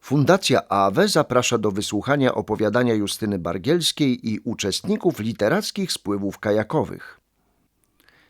Fundacja AWE zaprasza do wysłuchania opowiadania Justyny Bargielskiej i uczestników literackich spływów kajakowych.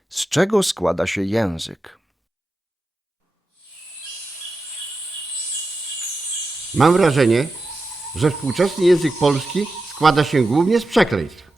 Z czego składa się język? Mam wrażenie, że współczesny język polski składa się głównie z przekleństw.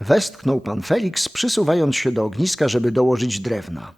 Westchnął pan Felix, przysuwając się do ogniska, żeby dołożyć drewna.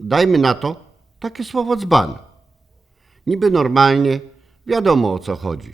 Dajmy na to takie słowo dzban. Niby normalnie, wiadomo o co chodzi.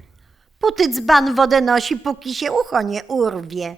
Póty dzban wodę nosi, póki się ucho nie urwie.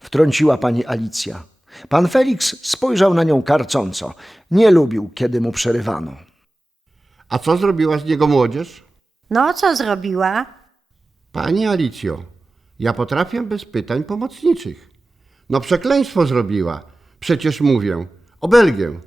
Wtrąciła pani Alicja. Pan Felix spojrzał na nią karcąco. Nie lubił, kiedy mu przerywano. A co zrobiła z niego młodzież? No, co zrobiła? Pani Alicjo, ja potrafię bez pytań pomocniczych. No przekleństwo zrobiła. Przecież mówię, o Belgię.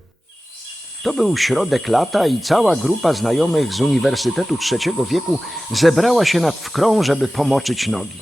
To był środek lata i cała grupa znajomych z Uniwersytetu Trzeciego Wieku zebrała się nad wkrą, żeby pomoczyć nogi.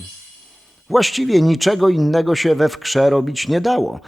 Właściwie niczego innego się we wkrze robić nie dało.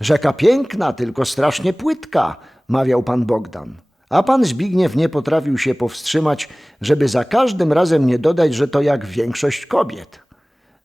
Rzeka piękna, tylko strasznie płytka, mawiał pan Bogdan. A pan Zbigniew nie potrafił się powstrzymać, żeby za każdym razem nie dodać, że to jak większość kobiet.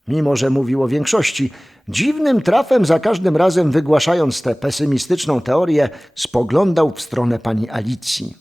Mimo, że mówił o większości, dziwnym trafem za każdym razem wygłaszając tę pesymistyczną teorię, spoglądał w stronę pani Alicji.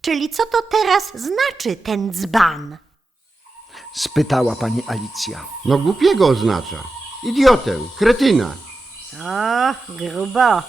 Czyli co to teraz znaczy ten dzban? Spytała pani Alicja. No głupiego oznacza. Idiotę, kretyna. O, grubo.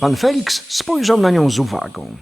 Pan Felix spojrzał na nią z uwagą.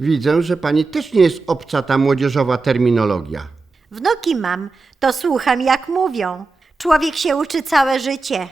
Widzę, że pani też nie jest obca ta młodzieżowa terminologia. Wnuki mam, to słucham jak mówią. Człowiek się uczy całe życie.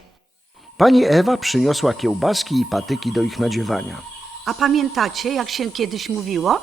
Pani Ewa przyniosła kiełbaski i patyki do ich nadziewania. A pamiętacie, jak się kiedyś mówiło?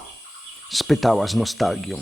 Spytała z nostalgią.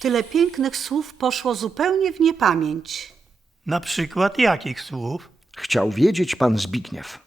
Tyle pięknych słów poszło zupełnie w niepamięć. Na przykład jakich słów? Chciał wiedzieć pan Zbigniew.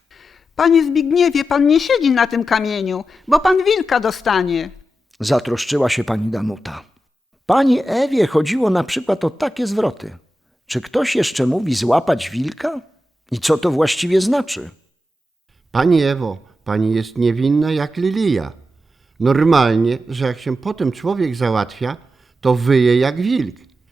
Panie Zbigniewie, pan nie siedzi na tym kamieniu, bo pan wilka dostanie. Zatroszczyła się pani Danuta. Pani Ewie chodziło na przykład o takie zwroty. Czy ktoś jeszcze mówi złapać wilka? I co to właściwie znaczy? Pani Ewo, pani jest niewinna jak lilia. Normalnie, że jak się potem człowiek załatwia, to wyje jak wilk.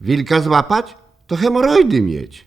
Wilka złapać, to hemoroidy mieć.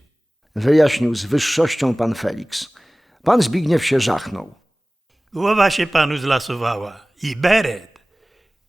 Wyjaśnił z wyższością pan Felix. Pan Zbigniew się żachnął. Głowa się panu zlasowała. I beret.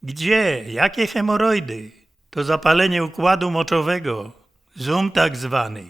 Gdzie? Jakie hemoroidy? To zapalenie układu moczowego. Zoom tak zwany.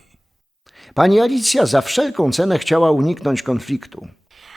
Pani Alicja za wszelką cenę chciała uniknąć konfliktu.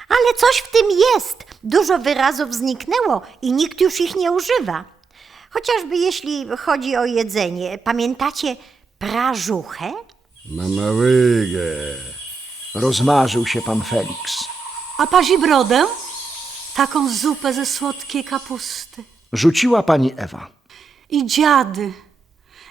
Ale coś w tym jest. Dużo wyrazów zniknęło i nikt już ich nie używa. Chociażby jeśli chodzi o jedzenie. Pamiętacie prażuchę? Mama łygę. Rozmarzył się pan Felix. A pazibrodę? Taką zupę ze słodkiej kapusty. Rzuciła pani Ewa. I dziady.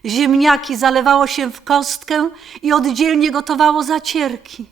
Ziemniaki zalewało się w kostkę i oddzielnie gotowało zacierki,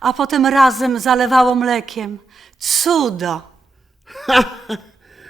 a potem razem zalewało mlekiem. Cudo!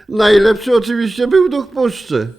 Najlepszy oczywiście był duch puszczy.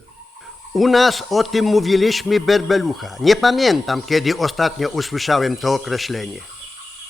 U nas o tym mówiliśmy berbelucha. Nie pamiętam, kiedy ostatnio usłyszałem to określenie.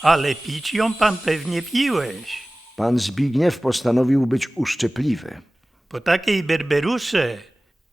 Ale pić ją pan pewnie piłeś. Pan Zbigniew postanowił być uszczypliwy. Po takiej berberusze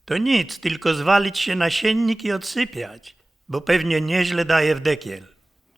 to nic, tylko zwalić się na siennik i odsypiać, bo pewnie nieźle daje w dekiel.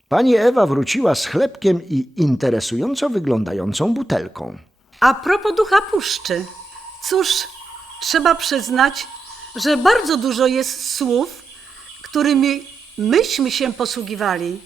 Pani Ewa wróciła z chlebkiem i interesująco wyglądającą butelką. A propos ducha puszczy. Cóż, trzeba przyznać, że bardzo dużo jest słów, którymi myśmy się posługiwali,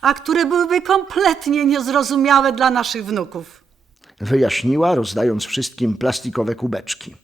a które byłyby kompletnie niezrozumiałe dla naszych wnuków. Wyjaśniła, rozdając wszystkim plastikowe kubeczki.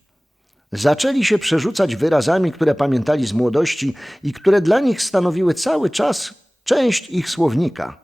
Zaczęli się przerzucać wyrazami, które pamiętali z młodości i które dla nich stanowiły cały czas część ich słownika.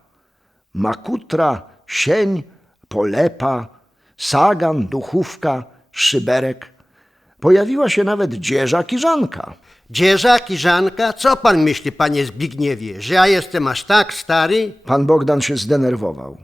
Makutra, sień, polepa, sagan, duchówka, szyberek. Pojawiła się nawet dzieża kiżanka. Dzierża, kiżanka, co pan myśli, panie Zbigniewie, że ja jestem aż tak stary? Pan Bogdan się zdenerwował,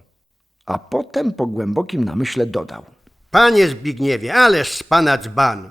a potem po głębokim namyśle dodał. Panie Zbigniewie, ależ z pana dzban.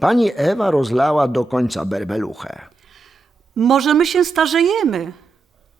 Pani Ewa rozlała do końca berbeluchę. Może my się starzejemy,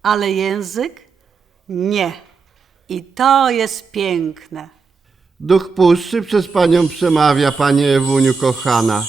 ale język nie. I to jest piękne. Duch puszczy przez panią przemawia, panie Ewuniu kochana.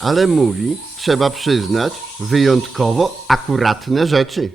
Ale mówi, trzeba przyznać, wyjątkowo akuratne rzeczy.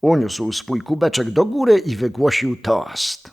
Uniósł swój kubeczek do góry i wygłosił toast.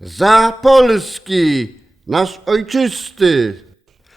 Za Polski, nasz ojczysty!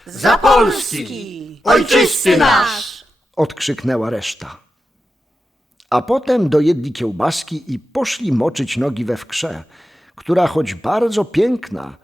Za Polski! Ojczysty nasz! Odkrzyknęła reszta. A potem dojedli kiełbaski i poszli moczyć nogi we wkrze, która choć bardzo piękna,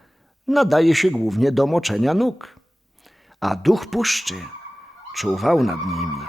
nadaje się głównie do moczenia nóg. A duch puszczy czuwał nad nimi.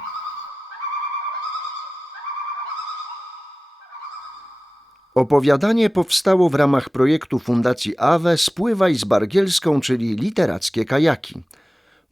Opowiadanie powstało w ramach projektu Fundacji AWE Spływaj z Bargielską, czyli literackie kajaki.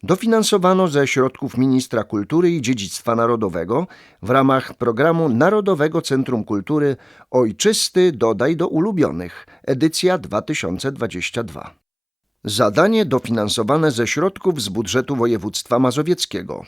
Dofinansowano ze środków Ministra Kultury i Dziedzictwa Narodowego w ramach programu Narodowego Centrum Kultury Ojczysty Dodaj do Ulubionych, edycja 2022. Zadanie dofinansowane ze środków z budżetu województwa mazowieckiego.